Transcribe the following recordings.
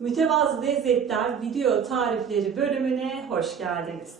Mütevazı Lezzetler video tarifleri bölümüne hoş geldiniz.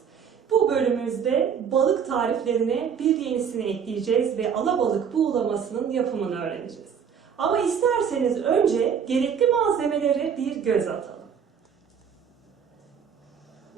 Bu bölümümüzde balık tariflerine bir yenisini ekleyeceğiz ve alabalık buğulamasının yapımını öğreneceğiz. Ama isterseniz önce gerekli malzemelere bir göz atalım.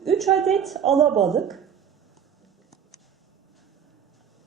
3 adet alabalık,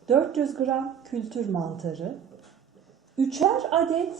400 gram kültür mantarı, 3'er adet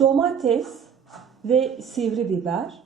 domates ve sivri biber,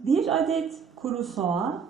1 adet kuru soğan,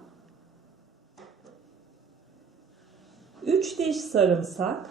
3 diş sarımsak,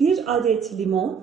1 adet limon,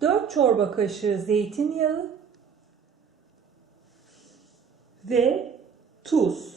4 çorba kaşığı zeytinyağı. Ve tuz.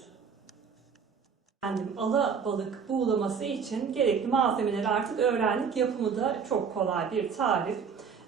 Alabalık buğulaması için gerekli malzemeleri artık öğrendik. Yapımı da çok kolay bir tarif.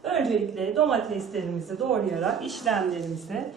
Öncelikle domateslerimizi doğrayarak işlemlerimize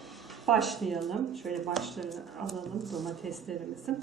başlayalım. Şöyle başlarını alalım domateslerimizin.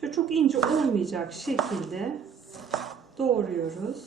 Şöyle çok ince olmayacak şekilde doğruyoruz.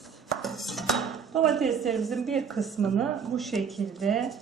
Domateslerimizin bir kısmını bu şekilde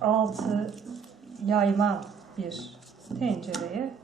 altı yayma bir tencereye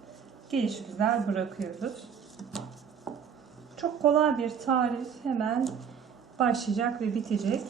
geliş güzel bırakıyoruz. Çok kolay bir tarif. Hemen başlayacak ve bitecek.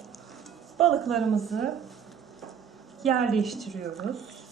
Balıklarımızı yerleştiriyoruz.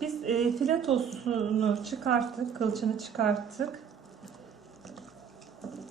Biz e, filetosunu çıkarttık, kılçını çıkarttık.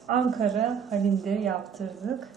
Ankara halinde yaptırdık.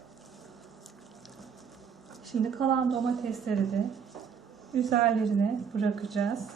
Şimdi kalan domatesleri de üzerlerine bırakacağız.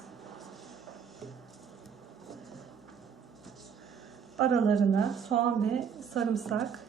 Aralarına soğan ve sarımsak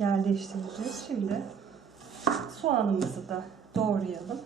yerleştireceğiz. Şimdi soğanımızı da doğrayalım.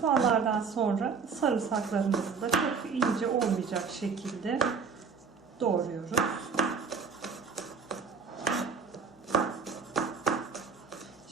Soğanlardan sonra sarımsaklarımızı da çok ince olmayacak şekilde doğruyoruz.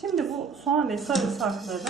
Şimdi bu soğan ve sarımsakları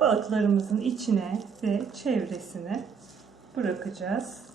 balıklarımızın içine ve çevresine bırakacağız.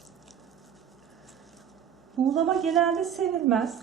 Buğulama genelde sevilmez.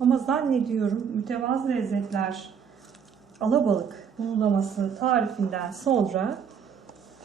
Ama zannediyorum mütevazı lezzetler alabalık buğulaması tarifinden sonra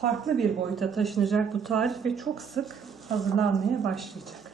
farklı bir boyuta taşınacak bu tarif ve çok sık hazırlanmaya başlayacak.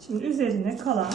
Şimdi üzerine kalan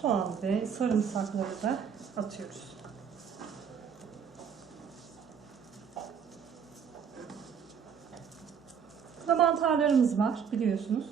soğan ve sarımsakları da atıyoruz. Burada mantarlarımız var biliyorsunuz.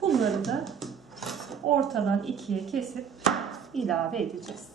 Bunları da ortadan ikiye kesip ilave edeceğiz.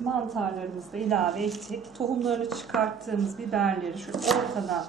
Mantarlarımızı da ilave ettik. Tohumlarını çıkarttığımız biberleri şöyle ortadan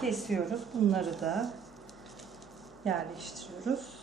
kesiyoruz. Bunları da yerleştiriyoruz.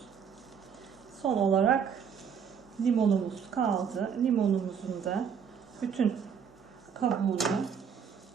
Son olarak limonumuz kaldı. Limonumuzun da bütün kabuğunu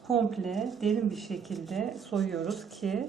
komple derin bir şekilde soyuyoruz ki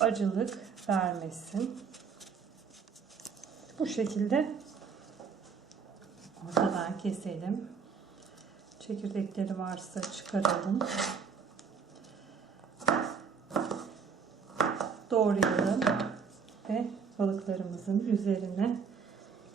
acılık vermesin. Bu şekilde ortadan keselim. Çekirdekleri varsa çıkaralım. Doğrayalım ve balıklarımızın üzerine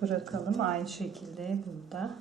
bırakalım. Aynı şekilde burada.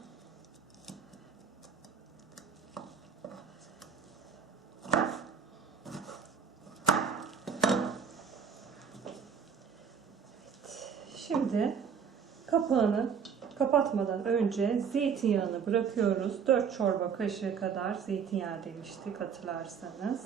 Şimdi kapağını kapatmadan önce zeytinyağını bırakıyoruz. 4 çorba kaşığı kadar zeytinyağı demiştik hatırlarsanız.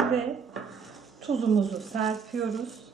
Ve tuzumuzu serpiyoruz.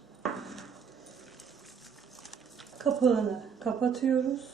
Kapağını kapatıyoruz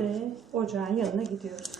ve ocağın yanına gidiyoruz.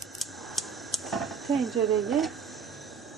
Tencereyi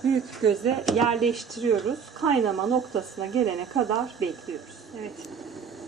büyük göze yerleştiriyoruz. Kaynama noktasına gelene kadar bekliyoruz. Evet.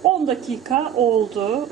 10 dakika oldu.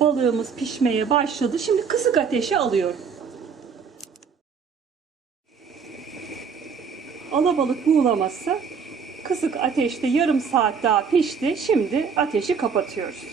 Balığımız pişmeye başladı. Şimdi kısık ateşe alıyorum. Alabalık buğulaması kısık ateşte yarım saat daha pişti. Şimdi ateşi kapatıyoruz.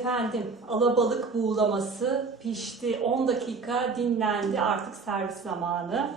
Efendim alabalık buğulaması pişti. 10 dakika dinlendi. Artık servis zamanı.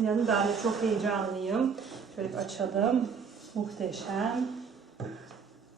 İnanın ben de çok heyecanlıyım. Şöyle bir açalım. Muhteşem.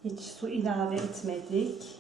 Hiç su ilave etmedik.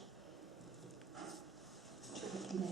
Şöyle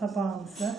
tabağımızı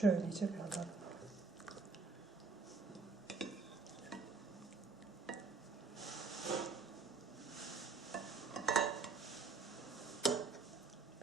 şöylece bir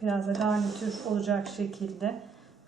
Biraz da garnitür olacak şekilde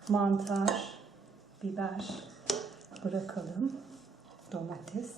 mantar, biber bırakalım. Domates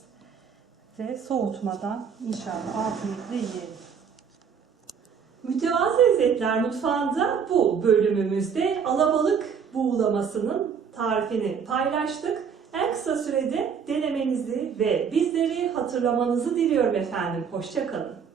ve soğutmadan inşallah afiyetle yiyelim. Mütevazı Lezzetler Mutfağı'nda bu bölümümüzde alabalık buğulamasının tarifini paylaştık. En kısa sürede denemenizi ve bizleri hatırlamanızı diliyorum efendim. Hoşçakalın.